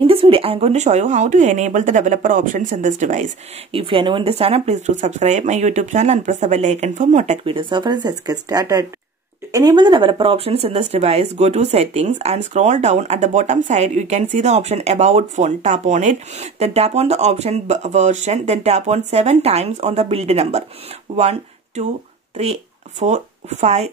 In this video, I am going to show you how to enable the developer options in this device. If you are new in this channel, please do subscribe my YouTube channel and press the bell icon for more tech videos. So friends, let's get started. To enable the developer options in this device, go to settings and scroll down at the bottom side. You can see the option about phone. Tap on it. Then tap on the option version. Then tap on 7 times on the build number. 1, 2, 3, 4, 5,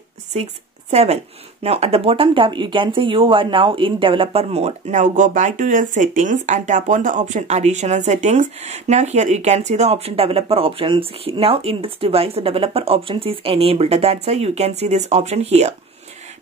6, 7. Now at the bottom tab you can see you are now in developer mode. Now go back to your settings and tap on the option additional settings. Now here you can see the option developer options. Now in this device the developer options is enabled. That's why you can see this option here.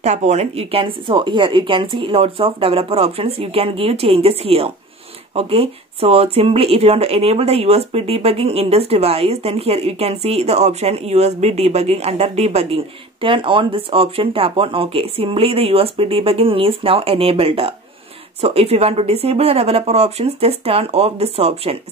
Tap on it. You can so here you can see lots of developer options. You can give changes here okay so simply if you want to enable the usb debugging in this device then here you can see the option usb debugging under debugging. Turn on this option tap on ok. Simply the usb debugging is now enabled. So if you want to disable the developer options just turn off this option.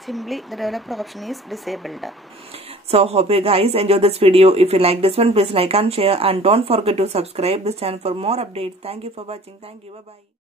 Simply the developer option is disabled. So hope you guys enjoy this video. If you like this one please like and share. And don't forget to subscribe this channel for more updates. Thank you for watching. Thank you. Bye bye